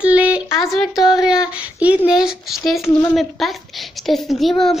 приятели, аз Виктория и днес ще снимаме пак, ще снимам,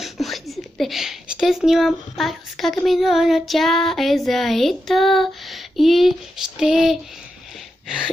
ще снимам пак с как минуна, тя е заета. И ще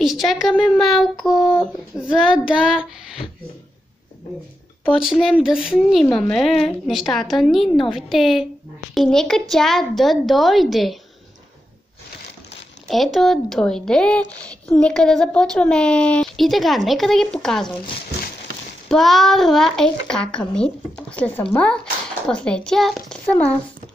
изчакаме малко, за да почнем да снимаме нещата ни новите. И нека тя да дойде. Ето, дойде и нека да започваме. И така, нека да ги показвам. Първа е кака ми, после сама, после тя, после съм аз.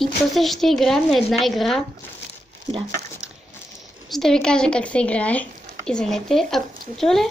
И после ще играем на една игра. Да. Ще ви кажа как се играе. Извинете, ако сте чули.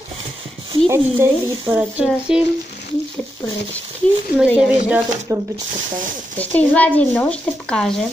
И днес ги пръчици. и те пръчки. За се виждат от турбичката. Ще извади едно, ще покаже.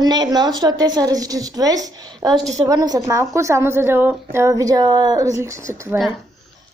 Не едно, защото те са различни цветове. Ще се върнем след малко, само за да видя различни цветове. Да.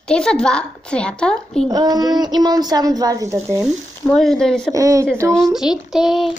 Те са два цвята Ам, имам само два вида ден. може да не са се Ето. защите.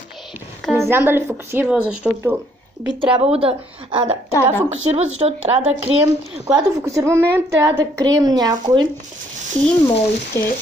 Не знам дали фокусира, защото би трябвало да... А, да, така да. фокусира, защото трябва да крием... Когато фокусираме, трябва да крием някой. И моите.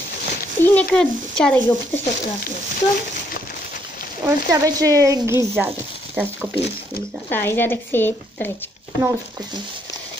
И нека тя да ги опита след това. Тя вече ги изяде. Тя си купи и си ги изяде. Да, изядах си трети. Много вкусно.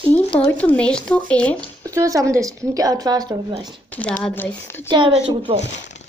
И моето нещо е... Е само 10 минути, а това е 120. Да, 20 Тя е вече готова.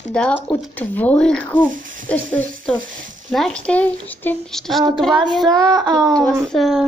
Да, отворих го. Знаеш, ще, ще, ще, А, това са... И това са...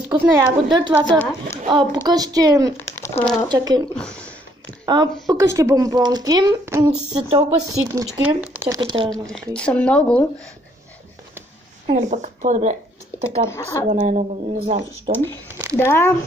С вкусна ягода. Това са а, пукащи... А, чакай. А, пукащи бомбонки. Са толкова ситнички. Чакайте да накрия. Са много. Или пък по-добре. Така посила най-много. Не знам защо. Да,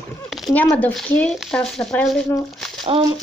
няма дъвки. Там са направили, но... Ам,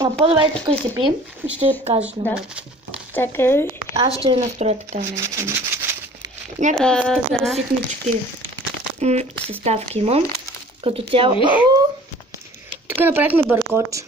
а по-добре тук се пи. Ще кажеш Да. Чакай. Аз ще настроя така такива да. ситнички съставки имам. Като цяло. Ами. Тук направихме бъркоч.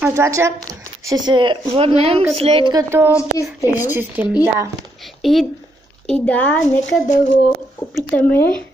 А това че ще се върнем след като изчистим. изчистим. И- Да. И, и да, нека да го опитаме.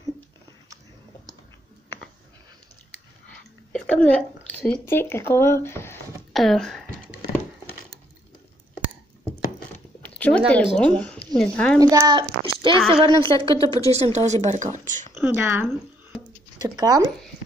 Искам да чуете какво... А... Чувате ли го? Не знам. Да, ще се върнем след като почистим този бъркоч. Да. Така.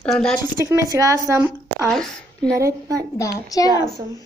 А, да, Чистихме, сега съм аз. Наред на... да, тя аз съм.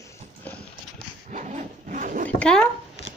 така.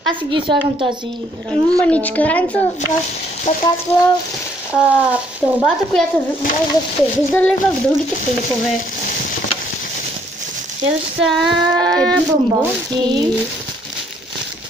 Аз ги слагам тази Маничка ранца, да, казва а, турбата, която може да сте виждали в другите клипове. Следващата е бомбонки.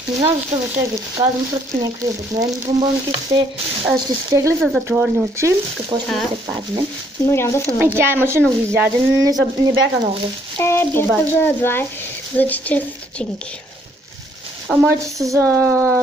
Не знам защо въобще ги показвам, просто някакви обикновени бомбонки ще, ще стегли за затворни очи, какво ще се падне. Но няма да се И тя имаше много изяде, не, не бяха много. Е, бяха Обаче. за 2, за 40 стотинки. А моите са за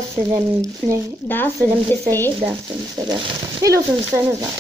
7, не, Да, 70, 70. да, 70, да. Или 80, не знам.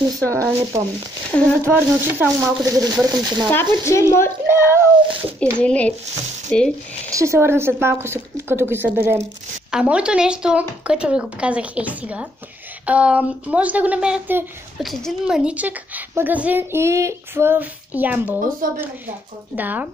Не, са, не помня. За затворни очи, само малко да ги разбъркам, че малко. Папа, че мой... No! Извинете. Ще се върна след малко, като ги съберем. А моето нещо, което ви го показах е сега, а, може да го намерите от един маничък магазин и в Ямбол. Особено да. Да,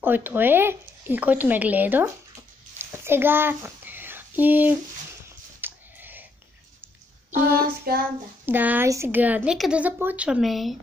който е и който ме гледа. Сега и... И, сега, да. да, и сега, нека да започваме.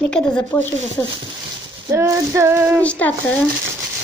Нека да започваме с Да, да. нещата.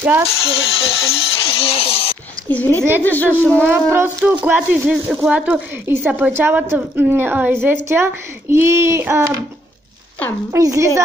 Аз ще разбъркам. Извинете. Извинете, за шума, просто когато, излез, когато изсъпачават а, известия и а, Там. излиза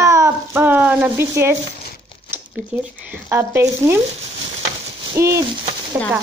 а, на BTS, BTS а, песни и така.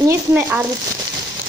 Ние сме Арис.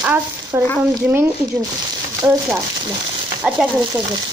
Аз харесвам Джимин и Джунко. А, сега, да. А тя харесва Джунко.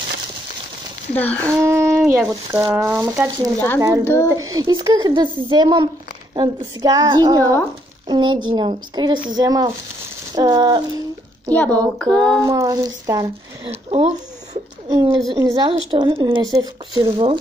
Да. М, ягодка, макар че не ми са Ягода. най-любимите. Исках да си взема а, сега... Диня. не диня. Исках да си взема ябълка, ама не стана. Уф, не, знам защо не се е фокусирал.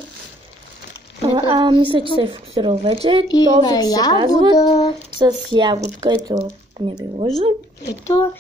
А, а, мисля, че се е фокусирал вече. И Тофик на се ягода. казва с ягодка. Ето, не ви лъжа. Ето.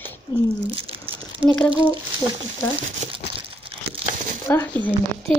Нека го опита. А, извинете.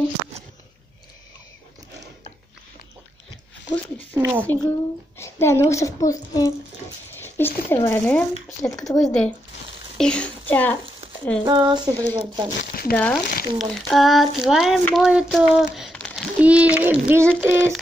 Вкусни са. Много. Сигурно. Да, много са вкусни. И ще се върнем след като го изде. Тя... е, А, се. Да. А, това е моето. И виждате,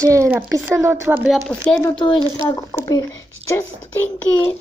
че е написано, това била последното и затова го купих 40 стотинки.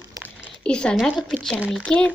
И са някакви червики.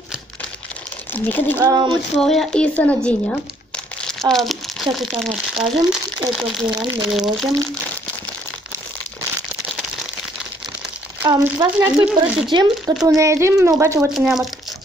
Нека да ги отворя и са на диня. Чакай само да покажем. Ето ги да ложим. Ам, това са някакви пръстичи, като не един, но обаче вътре нямат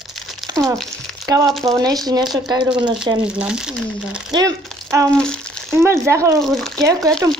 а, такава пълнещи нещо, как да го наречем, не знам. Да. И ам, има захарова кутия, която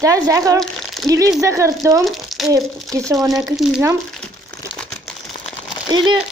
тази захар или захарта е кисела някак, не знам. Или...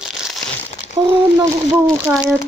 О, много хубаво хаят.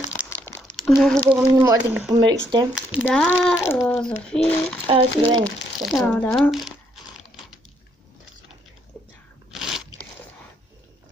Много хубаво, не може да ги помирите. Да, розови. А, червени. Да, да.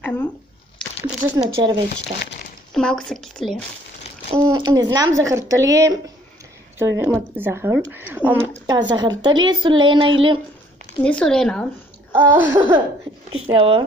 Ам, на червечета. малко са кисли. М, Не знам захарта ли е... Той има захар. Ам, А захарта ли е солена или... Не солена. А, кисела.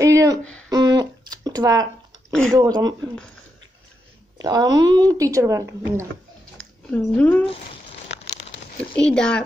Или това другото. Ам, ти червеното. Да. И да,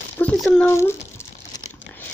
вкусни са много.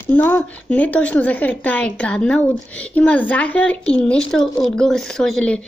Но не точно захарта е гадна. От... Има захар и нещо отгоре са сложили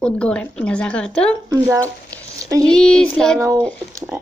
отгоре на захарта. Да. И след- станало- е.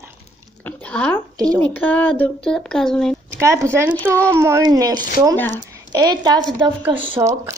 Да, и нека другото да показваме. Така е последното мое нещо. Да. Е тази дъвка сок.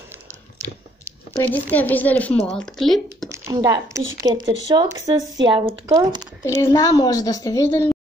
Преди сте я виждали в моят клип. Да, пише кетер сок с ягодка. Не знам, може да сте виждали.